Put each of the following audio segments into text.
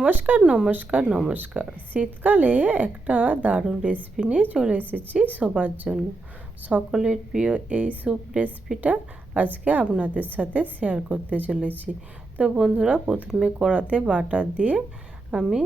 নমস্কার নমস্কার নমস্কার। শীতকালে একটা দারুণ রেসিপি নিয়ে চলে এসেছি সবার জন্য। সকলের প্রিয় এই স্যুপ রেসিপিটা আজকে আপনাদের সাথে শেয়ার করতে চলেছি। তো বন্ধুরা, প্রথমে কড়াতে বাটার দিয়ে আমি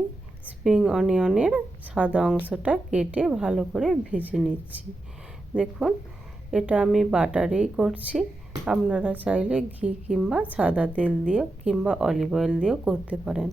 স্প্রিং অনিয়নের সাদা অংশটা কেটে ভালো করে ভেজে নিচ্ছি। দেখুন, এটা আমি বাটারেই করছি। আপনারা চাইলে ঘি কিংবা সাদা তেল দিয়েও কিংবা অলিভ অয়েল দিয়েও করতে পারেন।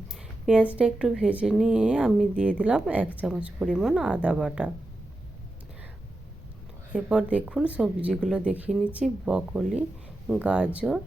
পেঁয়াজটা একটু ভেজে নিয়ে আমি দিয়ে দিলাম এক চামচ পরিমাণ আদা বাটা। এরপর দেখুন সবজিগুলো দেখিয়ে নিচ্ছি বকলি গাজর,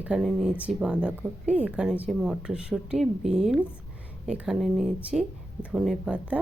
এখানে নিয়েছি বাঁধাকপি, এখানে নিয়েছি মটরশুঁটি, বিনস, এখানে নিয়েছি ধনে পাতা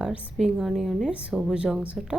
আর স্প্রিং অনিয়নের সবুজ অংশটা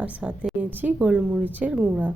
আর সাথে নিয়েছি গোলমরিচের গুঁড়া।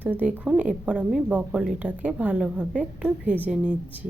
তো দেখুন এরপর আমি বকলিটাকে ভালোভাবে একটু ভেজে নিচ্ছি।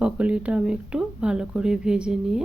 বকলিটা আমি একটু ভালো করে ভেজে নিয়ে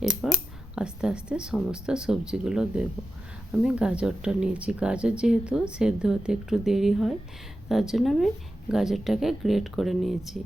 এরপর আস্তে আস্তে সমস্ত সবজিগুলো দেব। আমি গাজরটা নিয়েছি। গাজর যেহেতু সেদ্ধ হতে একটু দেরি হয়, তার জন্য আমি গাজরটাকে গ্রেট করে নিয়েছি।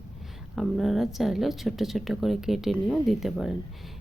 আপনারা চাইলেও ছোট ছোট করে কেটে নিয়েও দিতে পারেন।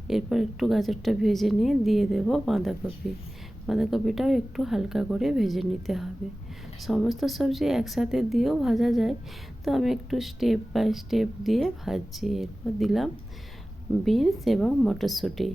এরপর একটু গাজরটা ভেজে নিয়ে দিয়ে দেব বাঁধাকপি। বাঁধাকপিটাও একটু হালকা করে ভেজে নিতে হবে। সমস্ত সবজি একসাথে দিয়েও ভাজা যায়। তো আমি একটু স্টেপ বাই স্টেপ দিয়ে ভাজছি। এরপর দিলাম বিনস এবং মটরশুঁটি।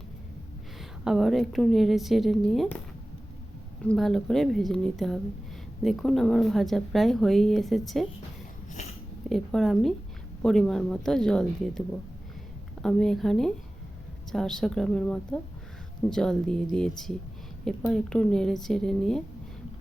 আবারও একটু নেড়ে চেড়ে নিয়ে ভালো করে ভেজে নিতে হবে। দেখুন আমার ভাজা প্রায় হয়েই এসেছে। এরপর আমি পরিমাণ মতো জল দিয়ে দেবো। আমি এখানে চারশো গ্রামের মতো জল দিয়ে দিয়েছি। এরপর একটু নেড়ে চেড়ে নিয়ে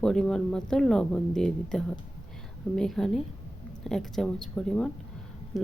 পরিমাণ মতো লবণ দিয়ে দিতে হবে। আমি এখানে এক চামচ পরিমাণ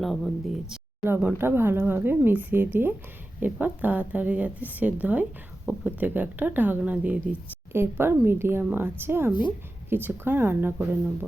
লবণ দিয়েছি। লবণটা ভালোভাবে মিশিয়ে দিয়ে এরপর তাড়াতাড়ি যাতে সেদ্ধ হয়, উপর থেকে একটা ঢাকনা দিয়ে দিচ্ছি। এরপর মিডিয়াম আছে আমি কিছুক্ষণ রান্না করে নেব।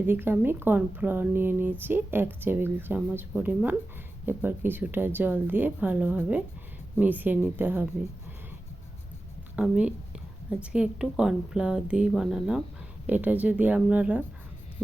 এদিকে আমি কর্নফ্লাওয়ার নিয়ে নিয়েছি, এক টেবিল চামচ পরিমাণ। এরপর কিছুটা জল দিয়ে ভালোভাবে মিশিয়ে নিতে হবে। আমি আজকে একটু কর্নফ্লাওয়ার দিয়েই বানালাম। এটা যদি আপনারা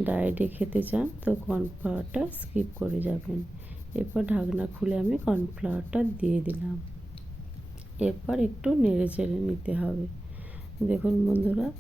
ডায়েটে খেতে চান, তো কর্নফ্লাওয়ারটা স্কিপ করে যাবেন। এরপর ঢাকনা খুলে আমি কর্নফ্লাওয়ারটা দিয়ে দিলাম। এরপর একটু নেড়ে চেড়ে নিতে হবে। দেখুন বন্ধুরা,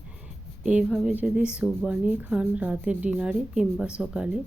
এইভাবে যদি স্যুপ বানিয়ে খান রাতের ডিনারে কিংবা সকালে,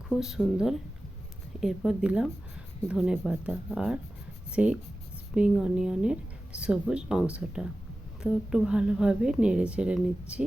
খুব সুন্দর। এরপর দিলাম ধনে পাতা আর সেই স্প্রিং অনিয়নের সবুজ অংশটা। তো একটু ভালোভাবে নেড়ে চেড়ে নিচ্ছি।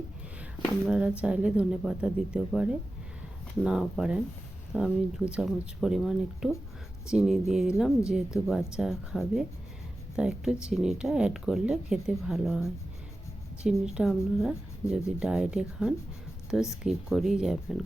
আপনারা চাইলে ধনে পাতা দিতেও পারে, নাও পারেন। তো আমি দু চামচ পরিমাণ একটু চিনি দিয়ে দিলাম, যেহেতু বাচ্চা খাবে তা একটু চিনিটা অ্যাড করলে খেতে ভালো হয়। চিনিটা আপনারা যদি ডায়েটে খান, তো স্কিপ করেই যাবেন।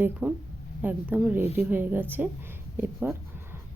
দেখুন, একদম রেডি হয়ে গেছে। এরপর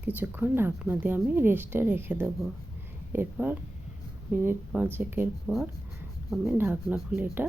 কিছুক্ষণ ঢাকনা দিয়ে আমি রেস্টে রেখে দেবো। এরপর মিনিট পাঁচেকের পর আমি ঢাকনা খুলে এটা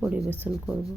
পরিবেশন করব।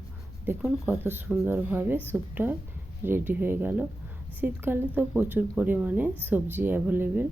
দেখুন কত সুন্দরভাবে স্যুপটা রেডি হয়ে গেল। শীতকালে তো প্রচুর পরিমাণে সবজি অ্যাভেলেবেল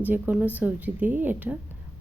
যে কোনো সবজি দিয়েই এটা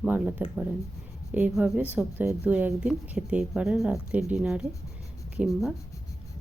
বানাতে পারেন। এইভাবে সপ্তাহে দু একদিন খেতেই পারেন, রাত্রে ডিনারে কিংবা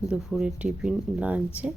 দুপুরে টিফিন, লাঞ্চে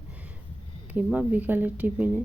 কিংবা বিকালের টিফিনে।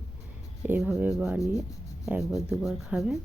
এইভাবে বানিয়ে একবার দুবার খাবেন।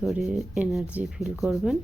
শরীরে এনার্জি ফিল করবেন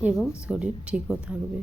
এবং শরীর ঠিকও থাকবে।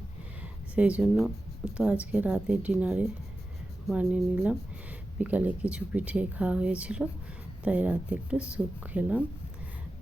সেই জন্য তো আজকে রাতে ডিনারে বানিয়ে নিলাম। বিকালে কিছু পিঠে খাওয়া হয়েছিল, তাই রাতে একটু স্যুপ খেলাম।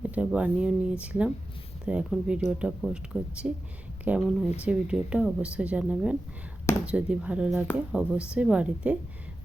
এটা বানিয়ে নিয়েছিলাম। তো এখন ভিডিওটা পোস্ট করছি। কেমন হয়েছে ভিডিওটা অবশ্যই জানাবেন। আর যদি ভালো লাগে, অবশ্যই বাড়িতে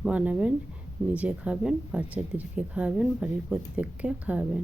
বানাবেন, নিজে খাবেন, বাচ্চাদেরকে খাওয়াবেন, বাড়ির প্রত্যেককে খাওয়াবেন।